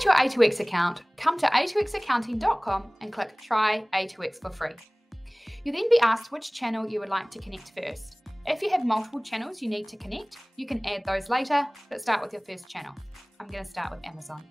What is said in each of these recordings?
create your A2X account, come to a2xaccounting.com and click Try A2X for free. You'll then be asked which channel you would like to connect first. If you have multiple channels you need to connect, you can add those later, but start with your first channel. I'm going to start with Amazon.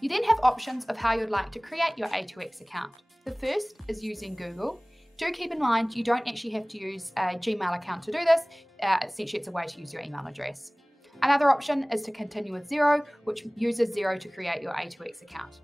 You then have options of how you'd like to create your A2X account. The first is using Google. Do keep in mind you don't actually have to use a Gmail account to do this. Uh, essentially, it's a way to use your email address. Another option is to continue with Xero, which uses Xero to create your A2X account.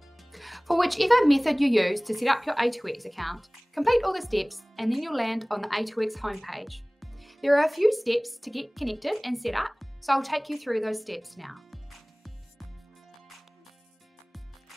For whichever method you use to set up your A2X account, complete all the steps and then you'll land on the A2X homepage. There are a few steps to get connected and set up, so I'll take you through those steps now.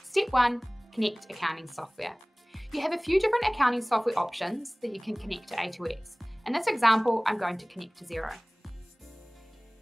Step 1 Connect accounting software. You have a few different accounting software options that you can connect to A2X. In this example, I'm going to connect to Xero.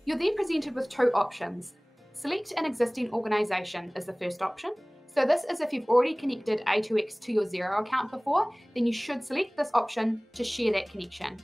You're then presented with two options. Select an existing organisation is the first option. So this is if you've already connected A2X to your Xero account before, then you should select this option to share that connection.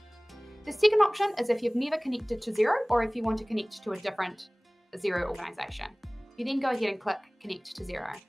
The second option is if you've never connected to Xero or if you want to connect to a different Xero organisation. You then go ahead and click Connect to Xero.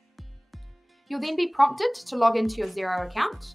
You'll then be prompted to log into your Xero account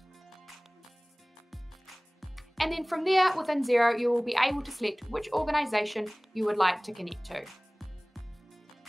and then from there, within Xero, you will be able to select which organization you would like to connect to.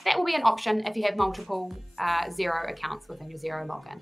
That will be an option if you have multiple uh, Xero accounts within your Xero login.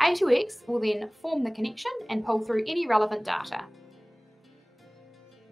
A2X will then form the connection and pull through any relevant data.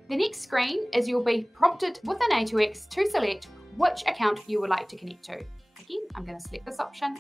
The next screen is you'll be prompted within A2X to select which account you would like to connect to. Again, I'm going to select this option.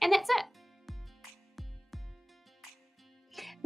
And that's it.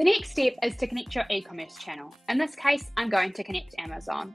The next step is to connect your e-commerce channel. In this case, I'm going to connect Amazon.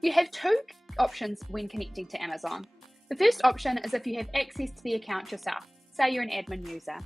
You have two options when connecting to Amazon. The first option is if you have access to the account yourself, say you're an admin user.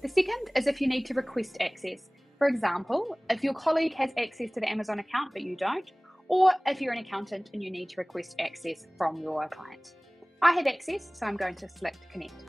The second is if you need to request access. For example, if your colleague has access to the Amazon account but you don't, or if you're an accountant and you need to request access from your client. I have access, so I'm going to select Connect.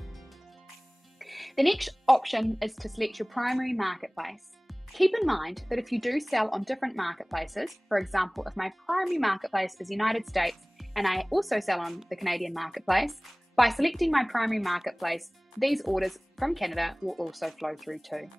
The next option is to select your primary marketplace. Keep in mind that if you do sell on different marketplaces, for example, if my primary marketplace is United States and I also sell on the Canadian marketplace, by selecting my primary marketplace, these orders from Canada will also flow through too.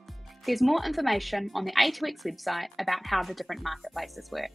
There's more information on the A2X website about how the different marketplaces work.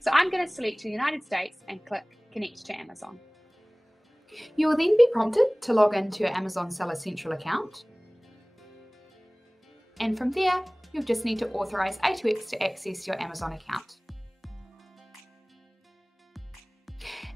So I'm going to select the United States and click Connect to Amazon. You will then be prompted to log into your Amazon Seller Central account. And from there, you'll just need to authorize A2X to access your Amazon account.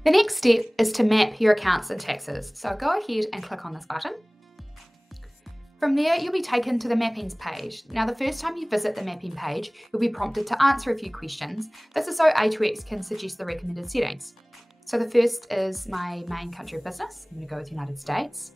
The next step is to map your accounts and taxes. So go ahead and click on this button. From there, you'll be taken to the mappings page. Now, the first time you visit the mapping page, you'll be prompted to answer a few questions. This is so A2X can suggest the recommended settings. So the first is my main country of business. I'm going to go with the United States.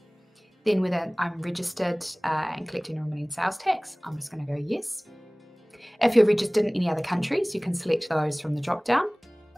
Then whether I'm registered uh, and collecting and remitting sales tax, I'm just going to go yes. If you're registered in any other countries, you can select those from the drop down.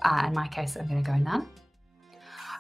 Uh, in my case, I'm going to go none.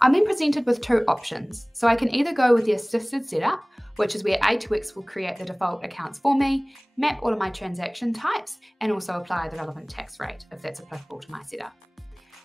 I'm then presented with two options. So I can either go with the assisted setup, which is where A2X will create the default accounts for me, map all of my transaction types, and also apply the relevant tax rate if that's applicable to my setup.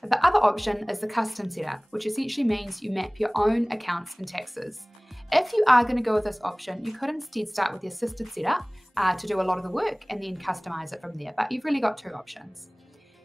The other option is the custom setup, which essentially means you map your own accounts and taxes. If you are going to go with this option, you could instead start with the assisted setup uh, to do a lot of the work and then customize it from there. But you've really got two options.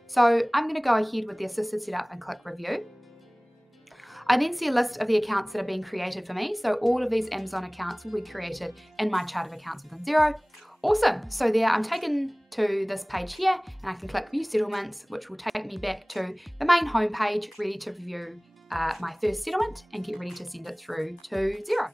So I'm going to go ahead with the assisted setup and click review. I then see a list of the accounts that are being created for me. So all of these Amazon accounts will be created in my chart of accounts within Xero. Awesome. So there I'm taken to this page here and I can click view settlements, which will take me back to the main home page, ready to review uh, my first settlement and get ready to send it through to Xero.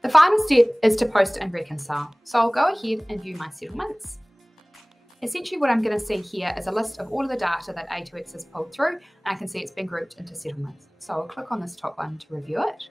The final step is to post and reconcile. So I'll go ahead and view my settlements. Essentially what I'm going to see here is a list of all of the data that A2X has pulled through and I can see it's been grouped into settlements. So I'll click on this top one to review it.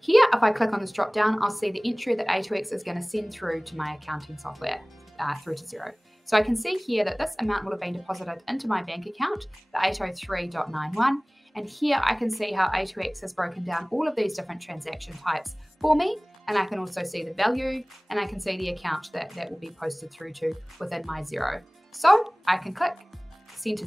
Here, if I click on this drop down, I'll see the entry that A2X is going to send through to my accounting software, uh, through to Xero. So I can see here that this amount will have been deposited into my bank account, the 803.91. And here I can see how A2X has broken down all of these different transaction types for me. And I can also see the value and I can see the account that that will be posted through to within my Xero. So I can click send to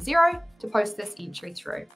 Xero to post this entry through.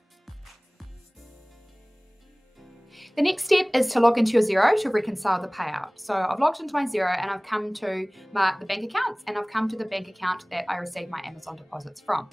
The next step is to log into your Xero to reconcile the payout. So I've logged into my Xero and I've come to my, the bank accounts and I've come to the bank account that I received my Amazon deposits from.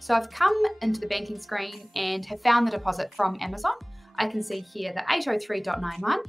So I've come into the banking screen and have found the deposit from Amazon. I can see here the 803.91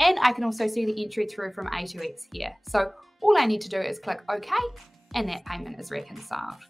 and I can also see the entry through from A2X here. So all I need to do is click OK and that payment is reconciled.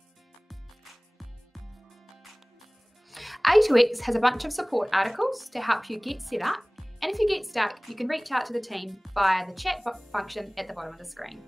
A2X has a bunch of support articles to help you get set up. And if you get stuck, you can reach out to the team via the chat function at the bottom of the screen.